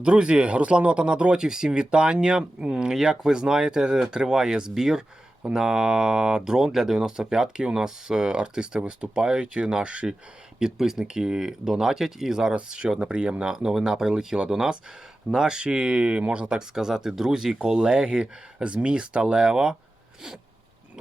Друзі, Руслан Нота на дроті, всім вітання. Як ви знаєте, триває збір на дрон для 95-ки. У нас е, артисти виступають, наші підписники донатять. І зараз ще одна приємна новина прилетіла до нас. Наші, можна так сказати, друзі, колеги з міста Лева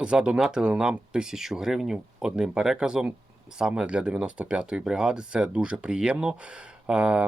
задонатили нам тисячу гривень одним переказом саме для 95-ї бригади. Це дуже приємно.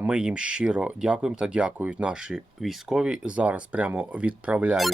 Ми їм щиро дякуємо та дякують наші військові. Зараз прямо відправляю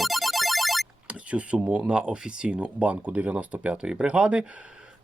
цю суму на офіційну банку 95-ї бригади.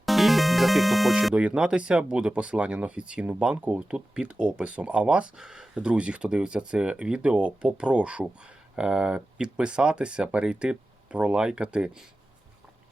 І для тих, хто хоче доєднатися, буде посилання на офіційну банку тут під описом. А вас, друзі, хто дивиться це відео, попрошу е, підписатися, перейти, пролайкати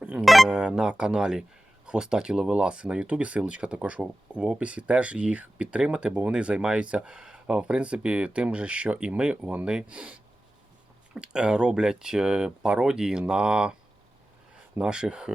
е, на каналі Хвостаті Ловеласи на Ютубі. Силочка також в, описі. Теж їх підтримати, бо вони займаються е, в принципі тим же, що і ми. Вони е, роблять е, пародії на наших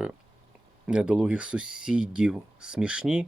недолугих сусідів смішні,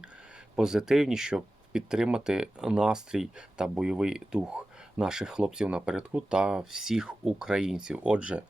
позитивні, щоб підтримати настрій та бойовий дух наших хлопців напередку та всіх українців. Отже,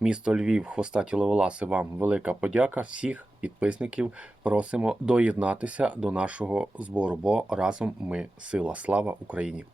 місто Львів, хвостаті ловеласи, вам велика подяка. Всіх підписників просимо доєднатися до нашого збору, бо разом ми сила. Слава Україні!